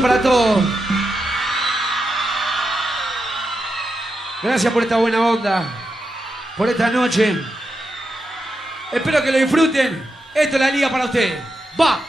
para todos. Gracias por esta buena onda, por esta noche. Espero que lo disfruten. Esto es la liga para ustedes. ¡Va!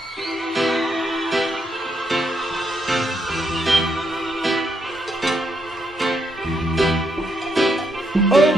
Oh.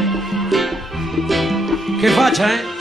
¡Qué facha, eh!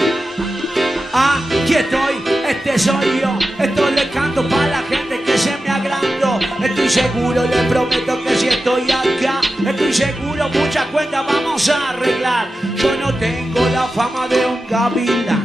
Aquí estoy, este soy yo. Esto le canto para la gente que se me agrandó. Estoy seguro, le prometo que si estoy acá, estoy seguro, muchas cuentas vamos a arreglar. Yo no tengo la fama de un gavilán,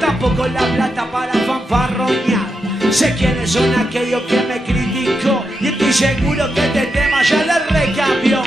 tampoco la plata para fanfarroñar. Sé quiénes son aquellos que me criticó y estoy seguro que este tema ya le recambió.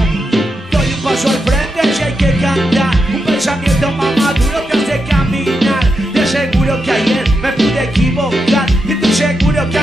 Doy un paso al frente si hay que cantar, un pensamiento más maduro que hace caminar. De seguro que ayer me pude equivocar y estoy seguro que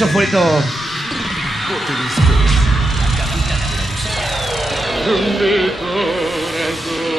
Eso fue todo.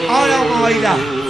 Ahora vamos a bailar.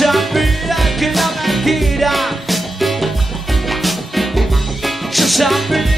sabía que la mentira, yo sabía.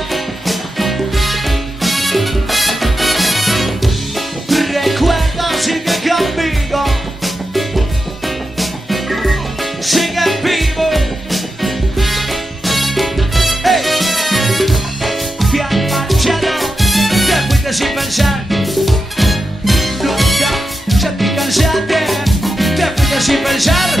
viajar.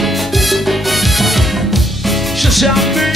Yo ya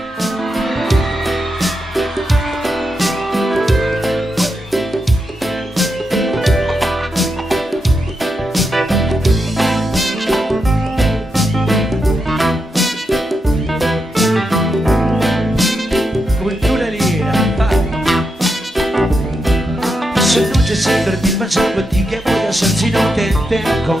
ti, ¿qué voy a hacer si no te tengo?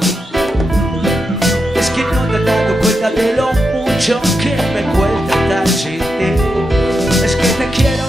Es que no te has dado cuenta de lo mucho que me cuesta estar sin ti. Es que te quiero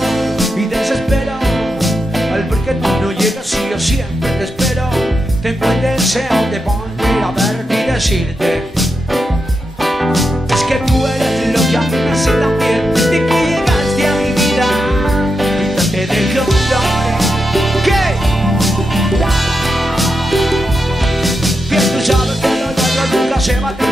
y desespero al ver que tú no llegas y yo siempre te espero. Tengo el deseo de volver a verte y decirte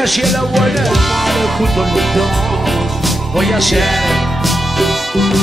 En el cielo o mar Junto mundo Voy a ser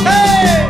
¡Hey!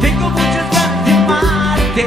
Tengo muchas ganas de amarte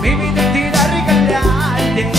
Mi vida entera regalarte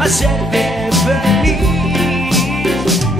Hacerte feliz.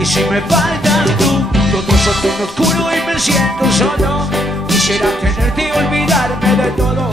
Y si me faltas tú Todo eso todo oscuro y me siento solo. Quisiera tenerte y olvidarme de todo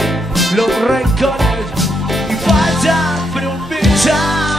Los rencores Y falta promesa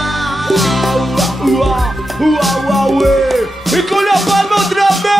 Y con la palma otra vez.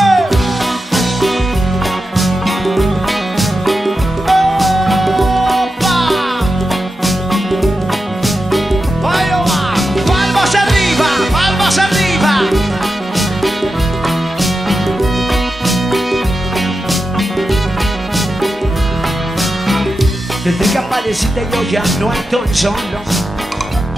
Desde que apareciste yo ya no estoy solo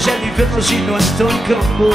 Es el infierno si no estoy con vos.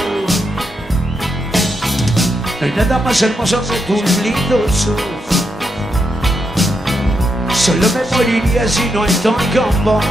No hay nada más hermoso que tus lindos ojos. Solo me moriría si no estoy con vos.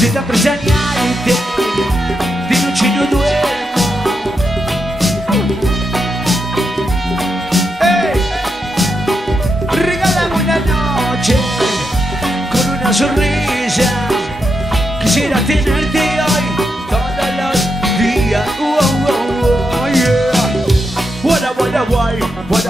De tanto extrañarte De noche no duermo. ¡Ey! Regálame una noche Con una sonrisa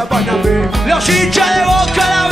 wanna be Los hinchas de boca la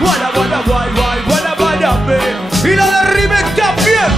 Wanna, wanna, why, why, wanna, wanna be Y la de Rimek también.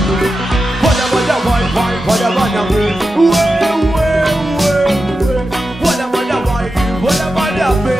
Wanna, why, why, wanna, wanna be Ue, ue, ue, ue. Wanna, wanna, why, wanna, wanna be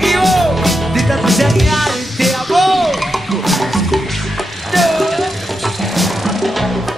Y vos, de tanto extrañarte a vos Regálame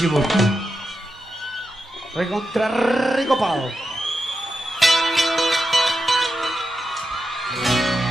Buenísimo. Recontra recopado.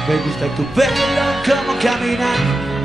Me gusta tu pelo, como caminar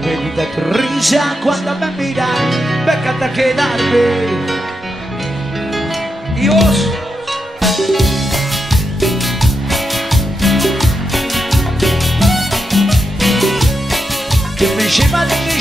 Me gusta tu risa cuando me miras Me encanta quedarme Y vos Que me lleva de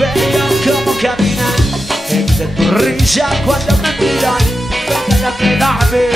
Veo cómo caminan entre tu risa cuando me miran. Vengan a pegarme.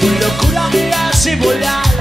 Tu locura me hace volar.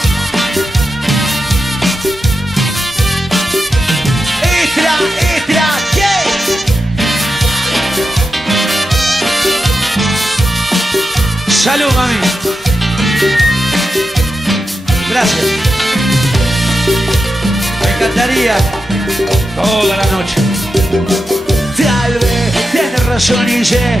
Vez tienes razón y sé.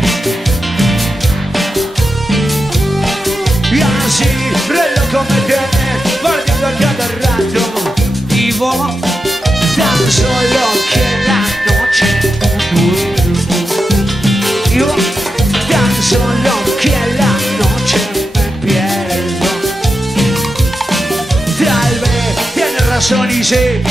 Y así, reloj me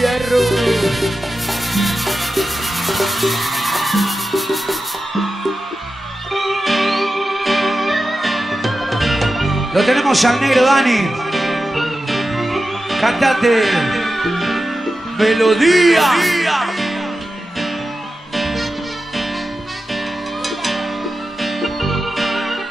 Lo tenemos al negro Dani. Cantate. Melodía.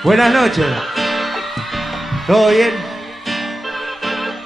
Buenas noches. ¿Todo bien?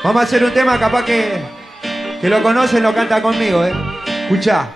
Vamos a hacer un tema capaz que, que lo conocen, lo canta conmigo, ¿eh? Escucha.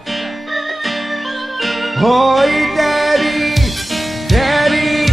Hoy te vi, te vi.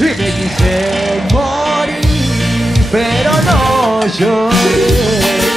Y me quise morir, pero no lloré.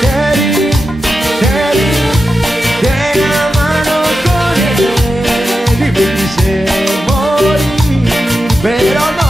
Te vi, te vi, de la mano con él. Y me quise morir, pero no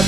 Lo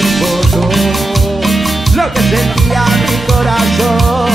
que sentía mi corazón,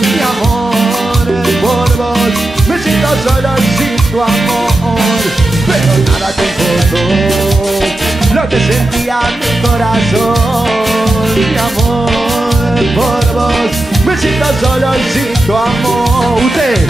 mi amor por vos. Me siento solo sin tu amor, pero nada te importó. Lo que sentía mi corazón, mi amor por vos. Me siento solo sin tu amor. Usted,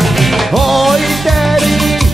hoy te vi.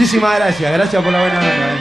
Muchísimas gracias, gracias por la buena onda. eh.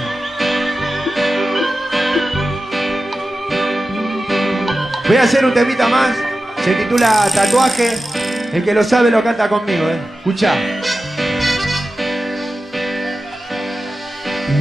Voy a hacer un temita más. Se titula Tatuaje. El que lo sabe lo canta conmigo, eh. Escucha.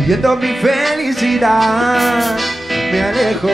Viendo mi felicidad, me alejo.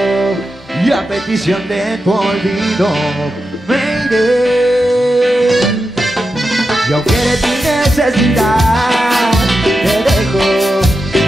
Y a petición de tu olvido, me iré. Y aunque de necesidad, te dejo.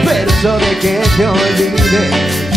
Pero de que te olvide,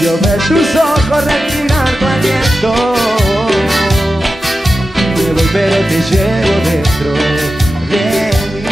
Yo ver tus ojos respirar tu aliento Me voy te llevo dentro de mí.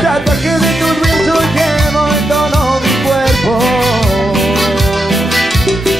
Tatuaje de tu beso llevo en todo mi cuerpo.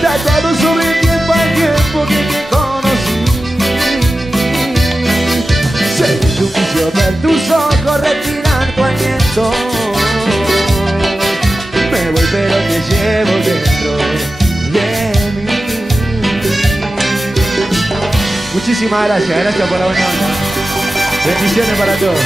Tratado sobre el tiempo al tiempo que te conocí. Si yo quisiera ver tus ojos respirar tu aliento llevo dentro de mí. Muchísimas gracias, gracias por la buena onda. Bendiciones para todos.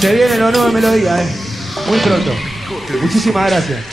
Se viene lo nuevo de melodía, eh. Muy pronto. Muchísimas gracias.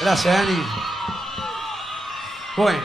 Gracias, Dani. Bueno,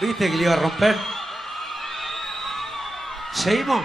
¿viste que le iba a romper? ¿Seguimos?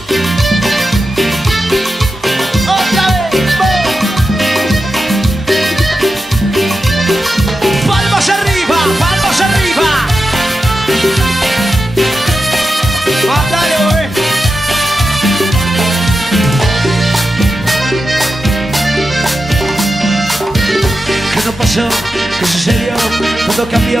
Todo cambió.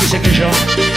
Dice que yo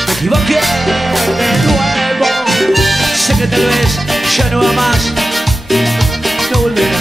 me equivoqué de nuevo. Sé que tal vez ya no va más, no volverá.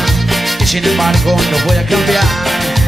Y sin embargo no voy a cambiar.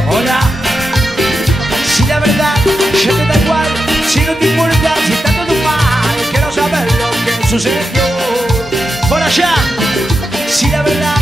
Hola. Si la verdad ya te da igual, si no te importa, si está todo mal, quiero saber lo que sucedió por allá. Si la verdad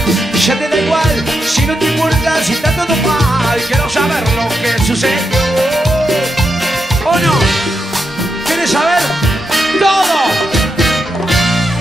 ya te da igual, si no te importa, si está todo mal, quiero saber lo que sucedió. ¿O no? ¿Quieres saber todo?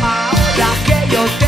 Ahora que yo te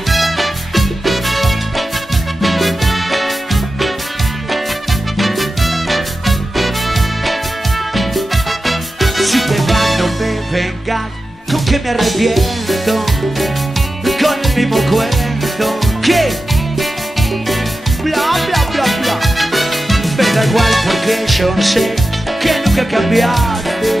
yo sé que nunca cambiaste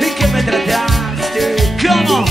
y que me trataste como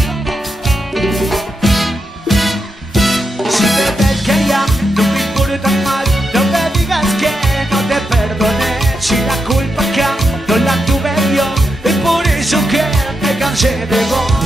si me ves que ya no me importa mal, no me digas que no te perdoné. Si la culpa acá no la tuve yo, es por eso que me cansé de vos.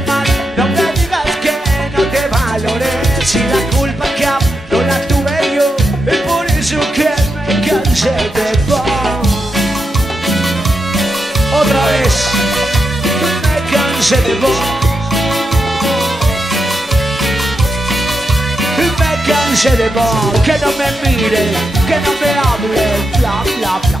De vos, que no me mire, que no me hable, bla bla bla.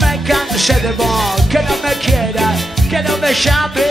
Me cansé de vos, que no me quiera, que no me llame,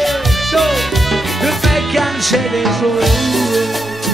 no. Me cansé de vos.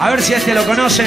A ver si este lo conocen.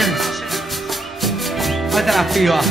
¿Dónde están las pibas?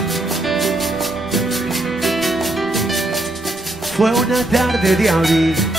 Fue una tarde de abril.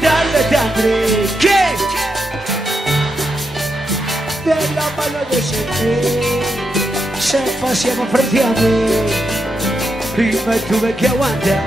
Tarde de abril. ¿Qué? De la mano de sentir. Se paseaba frente a mí. Y me tuve que aguantar.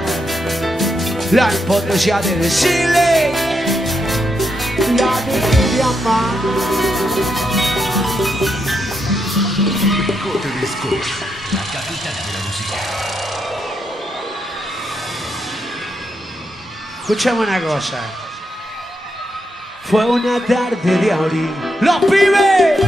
La impotencia de decirle. La de amar. Escuchame una cosa. Fue una tarde de abril. ¡Los pibes!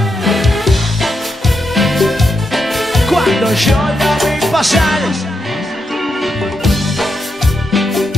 Cuando yo la vi pasar,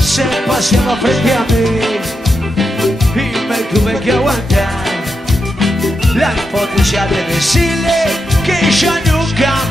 se paseaba frente a mí y me tuve que aguantar la impotencia de decirle que yo nunca.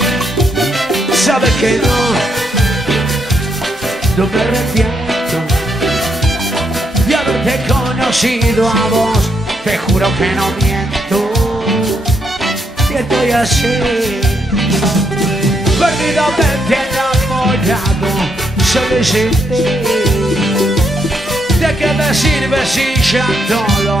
Ya todo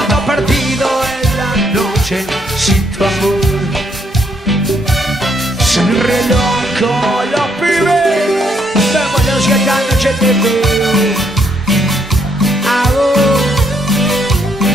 ando perdido en la noche sin tu amor? Soy re loco, los pibes, vemos que esta noche te veo. A vos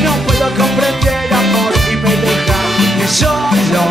no puedo comprender amor y me dejaste solo.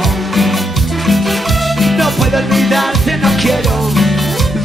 No puedo olvidarte, no quiero.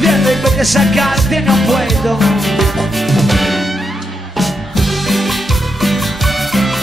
De repente sacarte, no puedo.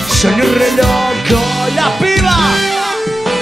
Soy un re loco, la piba.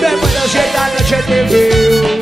Me muero si esta noche te veo.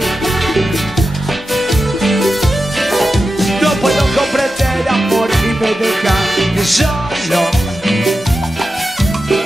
No puedo comprender amor y me dejaste solo.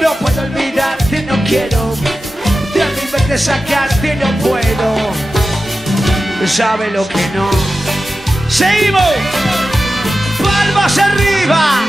No puedo olvidarte, no quiero. De mi mente sacarte, no puedo. Sabe lo que no. Seguimos. Palmas arriba.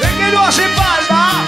El que no hace palma.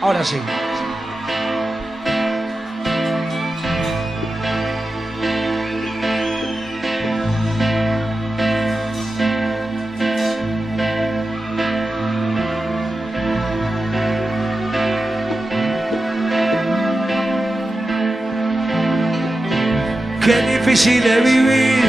Ahora sí. Qué difícil es vivir,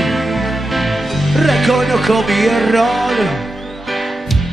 reconozco mi error,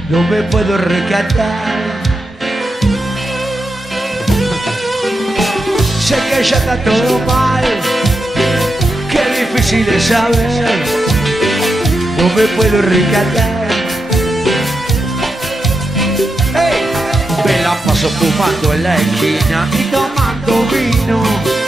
no me puedo recatar. Sé que ya está todo mal, qué difícil es saber, no me puedo recatar. Ey, Me la paso fumando en la esquina y tomando vino.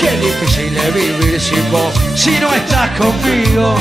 Qué difícil es vivir sin vos si no estás conmigo.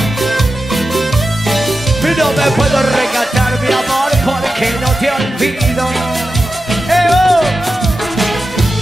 No me puedo recatar mi amor porque no te olvido. ¡Eh, oh!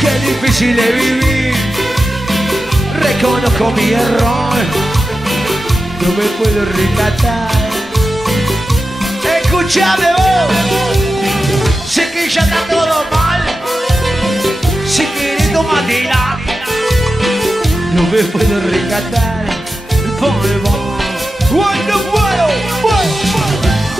Qué difícil es vivir. Reconozco mi error. No me puedo recatar. Escúchame vos. Sé que ya está todo mal. Si quieres tomatela no me puedo rescatar. Pobre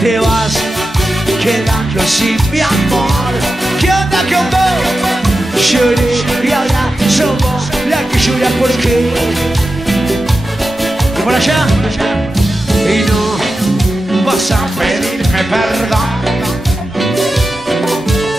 te vas quedando sin mi amor. ¿Qué onda, qué onda? Lloré y ahora somos la que llora porque. ¿Y por allá? Y no vas a pedirme perdón.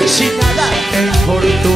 Si nada te importó.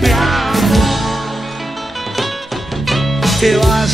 Mi amor. Te vas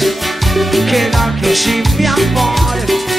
quedando sin mi amor.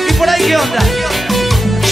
¿Y por ahí qué onda?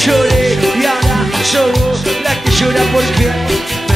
Lloré y ahora somos la que llora porque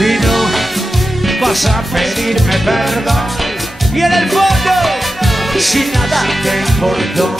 Y no vas a pedirme perdón. Y en el fondo, si nada te importó.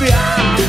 Mi amor,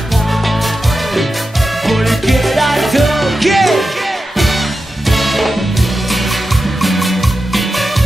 porque era tú que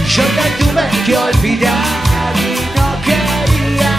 yo te tuve que olvidar y no quería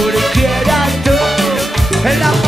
porque era tú el amor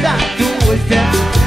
arrepentida tú estás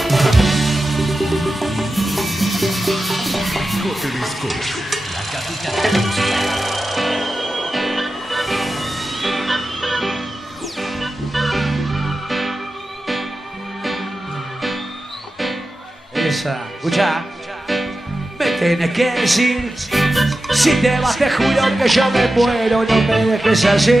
que yo me muero, no me dejes así.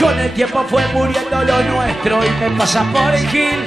Con el tiempo fue muriendo lo nuestro y me pasa por el gil.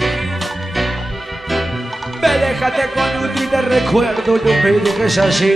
Me dejaste con un triste recuerdo, no me dejes así.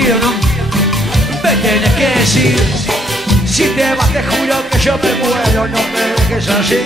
Me tienes que decir Si te vas te juro que yo me muero No me dejes así.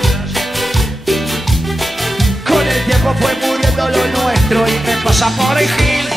Con el tiempo fue muriendo lo nuestro Y me pasa por el gil.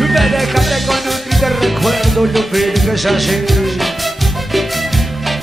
Me dejaste con un triste recuerdo No me dejes así.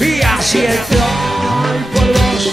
Y así estoy por vos.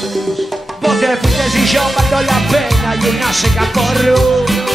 Vos te fuiste y yo mato la pena Y una seca me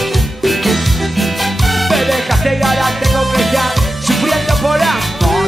y ahora tengo que estar sufriendo por amor.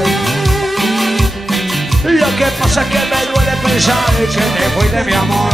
Lo que pasa es que me duele pensar que te fuiste mi amor.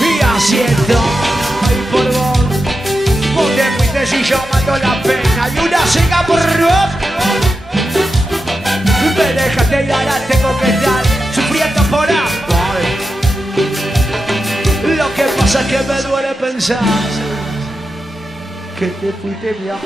Y así estoy por vos. Vos te fuiste y yo mato la pena y una siga por rock. Me dejaste y ahora tengo que estar sufriendo por amor. Lo que pasa es que me duele pensar que te fuiste mi amor.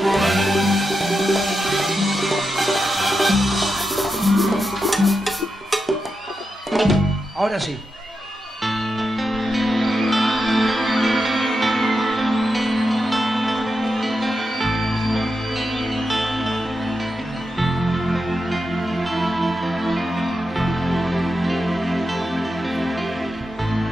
Ahora sí.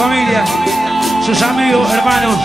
Familia, sus amigos, hermanos.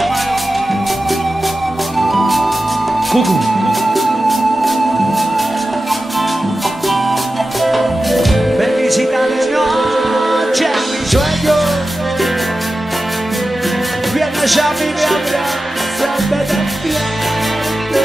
Cucu. Felicita de noche mi sueño. Vienes a mí, me abraza, me despierto.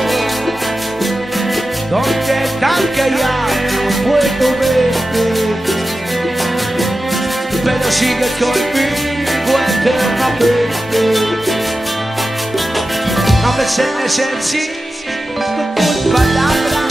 ¿Dónde están que ya no puedo verte? Pero sigue conmigo veces necesito tus palabras,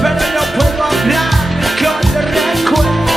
pero no puedo hablar con el recuerdo.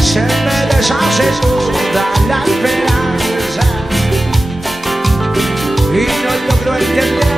Se me deshace toda la esperanza y no logro entender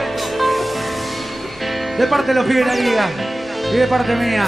De parte de los pibes de la liga. Y de parte mía.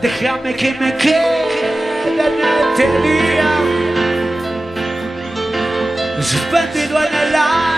Déjame que me quede en este día. Suspendido en el aire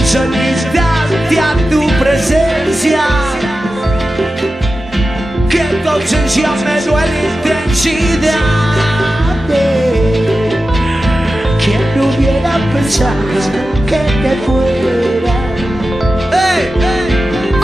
Instante a tu presencia que tu ausencia me duele intensidad. ¿Quién hubiera pensado que te fuera? ¡Ey!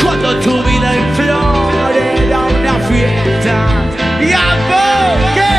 Cuando tu vida en flor era una fiesta. Y amor, que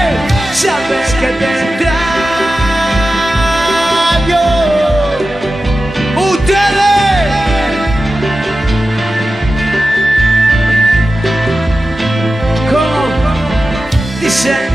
sabes que te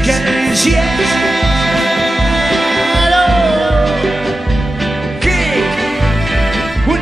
que el cielo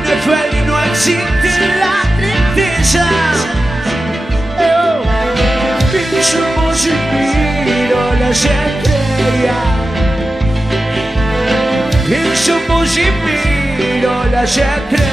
que fe y no existe la tristeza. Somos y miro las estrellas. Somos y miro las estrellas.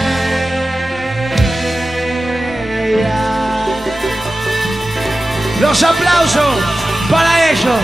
Los aplausos para ellos.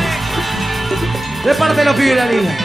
De parte de los pibes de la liga.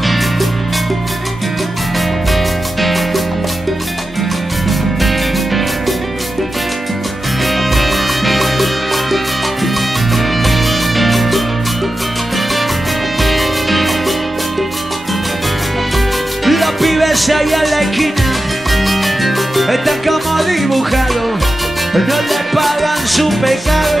No le pagan su pecado,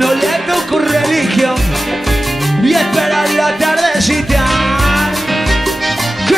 no le toca religión y esperan la tardecita. ¿Qué?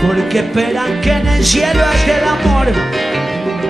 Porque esperan que en el cielo esté el amor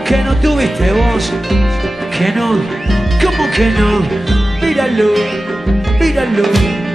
que no tuviste vos, que no, ¿cómo que no? Míralo, míralo.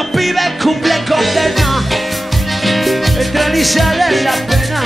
Los pibes cumplen condena, entran y salen la pena,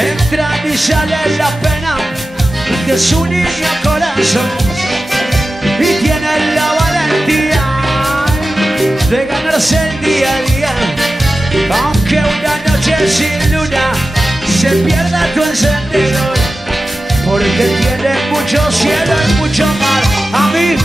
entran y salen la pena. De su niño corazón. Y tienen la valentía de ganarse el día a día. Aunque una noche sin luna se pierda tu encendedor, porque tienes mucho cielo y mucho mar. A mí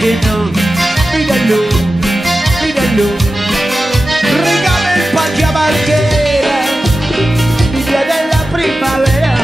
Míralo, míralo. Regame el patio Marquera, día de la primavera,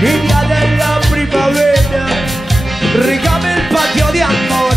día de la primavera. Regame el patio de amor,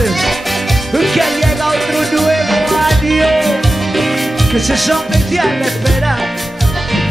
que llega otro nuevo año, que se somete a la espera,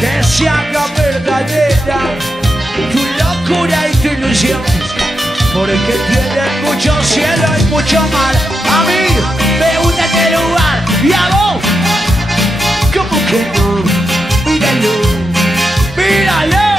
que se haga verdadera. Tu locura y tu ilusión, porque tiene mucho cielo y mucho mar. A mí me gusta este lugar y a vos, ¿cómo que no? Míralo, míralo.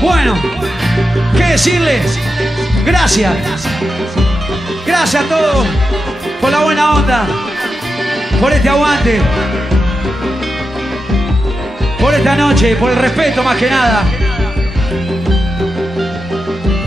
Bueno, ¿qué decirles? Gracias. Gracias a todos por la buena onda, por este aguante, por esta noche, por el respeto más que nada.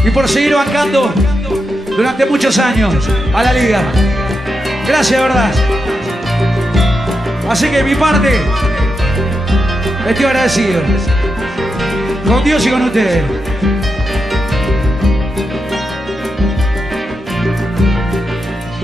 Y por seguir bancando durante muchos años a la liga. Gracias, verdad. Así que de mi parte, estoy agradecido. Con Dios y con ustedes.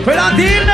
Pelatino.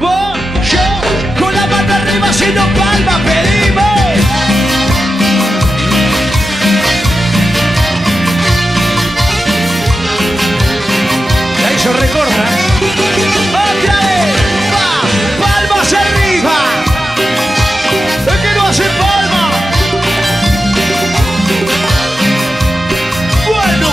Vos, yo, con la mano arriba haciendo palmas, pedimos. Ahí se recorta.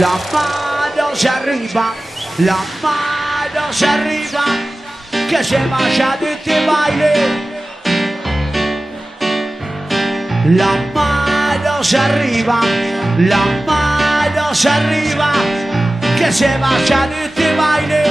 La manos arriba, la manos arriba, que se vaya de este baile. La manos arriba, la manos arriba, que se vaya de este baile.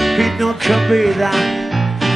Y no que olvida,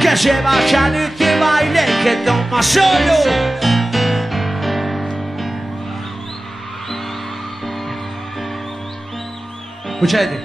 que se vaya de este baile, que toma solo. Escuchate.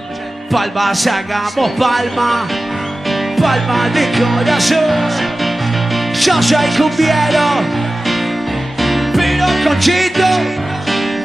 Palmas, hagamos palma, palma de corazón. Yo soy cumbiero, pero conchito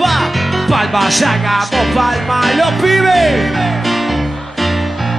va. Palmas, hagamos palma, los pibes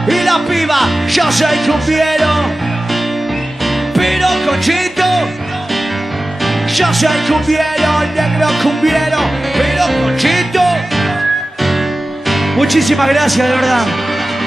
y la piba. Yo soy cumbiero, pero conchito. Yo soy cumbiero, negro cumbiero, pero conchito. Muchísimas gracias, de verdad.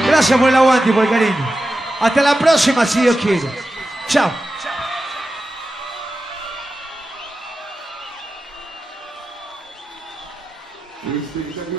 Gracias por el aguante y por el cariño. Hasta la próxima, si Dios quiere. Chao. Espectacular